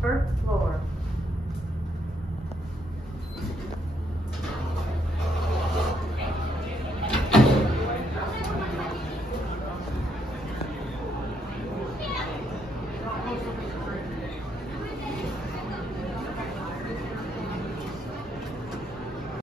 Floor.